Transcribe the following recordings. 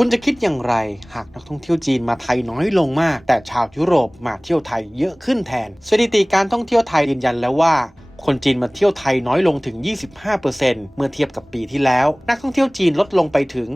คุณจะคิดอย่างไรหากนักท่องเที่ยวจีนมาไทยน้อยลงมาก แต่ชาวยุโรปมาเที่ยวไทยเยอะขึ้นแทน สถิติการท่องเที่ยวไทยยืนยันแล้วว่าคนจีนมาเที่ยวไทยน้อยลงถึง 25%เมื่อเทียบกับปีที่แล้ว นักท่องเที่ยวจีนลดลงไปถึง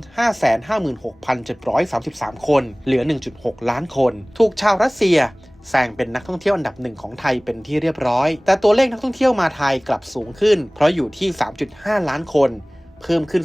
556,733 คน เหลือ 1.6 ล้านคน ถูกชาวรัสเซียแซงเป็นนักท่องเที่ยวอันดับหนึ่งของไทยเป็นที่เรียบร้อย แต่ตัวเลขนักท่องเที่ยวมาไทยกลับสูงขึ้น เพราะอยู่ที่ 3.5 ล้านคน เพิ่มขึ้น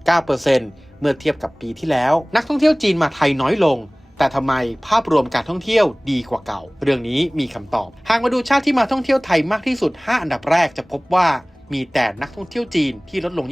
18.9%เมื่อเทียบกับปีที่แล้ว นักท่องเที่ยวจีนมาไทยน้อยลง แต่ทำไมภาพรวมการท่องเที่ยวดีกว่าเก่า เรื่องนี้มีคำตอบ หากมาดูชาติที่มาท่องเที่ยวไทยมากที่สุด 5 อันดับแรกจะพบว่ามีแต่นักท่องเที่ยวจีนที่ลดลง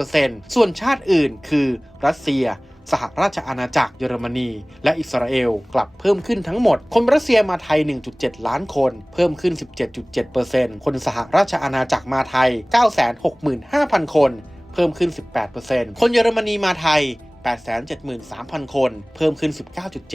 25%ส่วนชาติอื่นคือรัสเซีย สหราชอาณาจักรเยอรมนี และอิสราเอลกลับเพิ่มขึ้นทั้งหมด คนรัสเซียมาไทย 1.7 ล้านคน เพิ่มขึ้น 17.7%คนสหราชอาณาจักรมาไทย 965,000 คน เพิ่มขึ้น 18%คนเยอรมนีมาไทย 873,000 คน เพิ่มขึ้น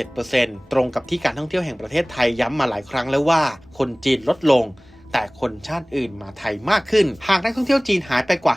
19.7%ตรงกับที่การท่องเที่ยวแห่งประเทศไทยย้ำมาหลายครั้งแล้วว่า คนจีนลดลงแต่คนชาติอื่นมาไทยมากขึ้น หากนักท่องเที่ยวจีนหายไปกว่า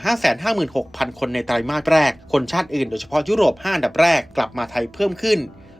556,000 คนในไตรมาสแรก คนชาติอื่นโดยเฉพาะยุโรป 5 อันดับแรกกลับมาไทยเพิ่มขึ้น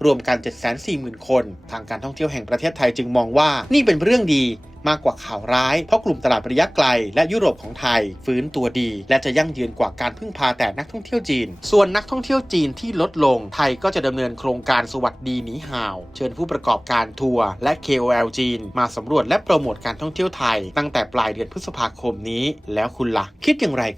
รวมกัน 740,000 คน ทางการท่องเที่ยวแห่งประเทศไทยจึงมองว่านี่เป็นเรื่องดีมากกว่าข่าวร้าย เพราะกลุ่มตลาดระยะไกล และยุโรปของไทย ฟื้นตัวดี และจะยั่งยืนกว่าการพึ่งพาแต่นักท่องเที่ยวจีน ส่วนนักท่องเที่ยวจีนที่ลดลง ไทยก็จะดำเนินโครงการสวัสดีหนีห่าว เชิญผู้ประกอบการทัวร์และ KOL จีน มาสำรวจและโปรโมทการท่องเที่ยวไทย ตั้งแต่ปลายเดือนพฤษภาคมนี้ แล้วคุณละ่ะ คิดอย่างไร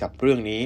กับเรื่องนี้